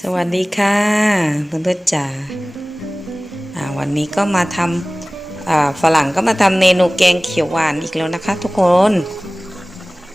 สวัสดีค่ะเพื่อนๆจ๋าวันนี้ก็มาทำฝรั่งก็มาทำเมนูแกงเขียวหวานอีกแล้วนะคะ ทุกคน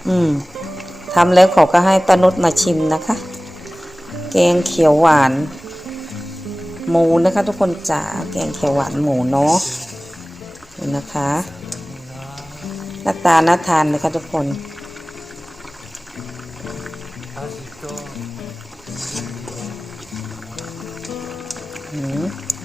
อืมทำแล้วเขาก็ให้ปนุชมาชิมนะคะ แกงเขียวหวาน หมูนะคะ ทุกคนจ๋าแกงเขียวหวานหมูเนาะนี่นะคะหน้าตาน่าทานเลยค่ะทุกคน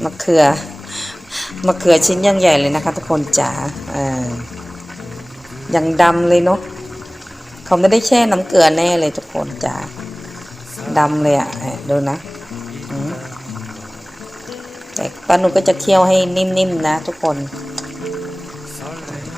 มะเขือมะเขือชิ้นยังใหญ่เลยนะคะทุกคนจ๋าออยังดำเลยเนาะเขาไม่ได้แช่น้ำเกลือแน่เลยทุกคนจ๋าดำเลยอะ่ะดูนะแต่ป้าหนูก็จะเคี่ยวให้นิ่มๆนะทุกคน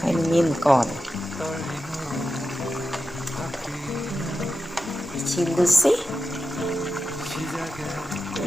ให้นิ่มก่อน ชิมดูสิ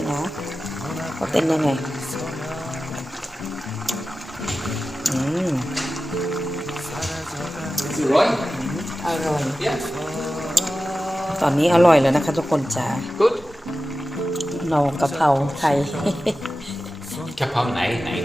นี่นะว่าเป็นยังไงอืม Is it right? อร่อย Yeah. ตอนนี้อร่อยแล้วนะคะทุกคนจ๋า Good. นอกะเพราไทย Kappa, nej, nej.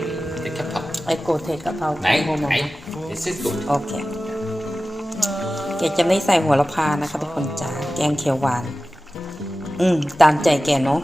Det är kappa. ไอโกเทกะเพราไทย Nej, โมโม nej. This is good. โอเคแกจะไม่ใส่หัวละพานะคะทุกคนจ๋าแกงเขียวหวาน อืม ตามใจแกเนาะ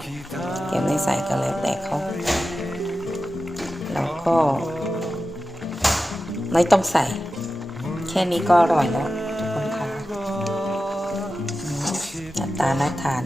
แกไม่ใส่ก็แล้วแต่เขา แล้วก็ ไม่ต้องใส่ แค่นี้ก็อร่อยแล้วทุกคนค่ะหน้าตาน่าทาน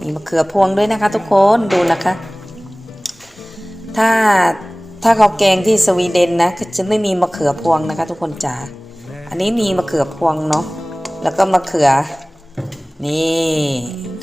มีมะเขือพวงด้วยนะคะ ทุกคนดูนะคะ ถ้าถ้าเขาแกงที่สวีเดนนะจะไม่มีมะเขือพวงนะคะ ทุกคนจ๋าอันนี้มีมะเขือพวงเนาะแล้วก็มะเขือ นี่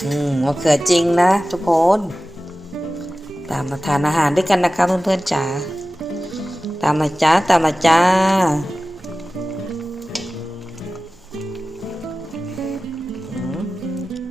อืมมะเขือจริงนะทุกคน ตามมาทานอาหารด้วยกันนะคะเพื่อนๆจ๋าตามมาจ้าตามมาจ้า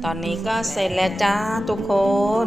ตอนนี้ก็เสร็จแล้วจ้าทุกคน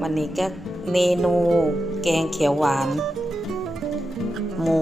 วันนี้ก็เมนูแกงเขียวหวาน หมู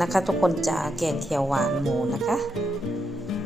นะคะ ทุกคนจ้าแกงเขียวหวานหมูนะคะ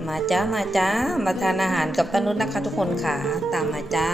มาจ้ามาจ้ามาทานอาหารกับป้านุชนะคะทุกคนค่ะ ตามมาจ้า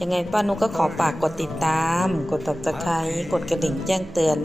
ยังไงป้านุชก็ขอฝากกดติดตาม กดตับตะไคร้กดกระดิ่งแจ้งเตือน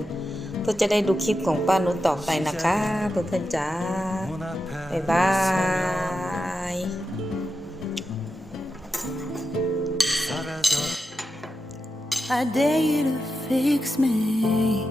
เพื่อจะได้ดูคลิปของป้านุชต่อไปนะคะ เพื่อนๆจ้าบ๊ายบาย I dare you to fix me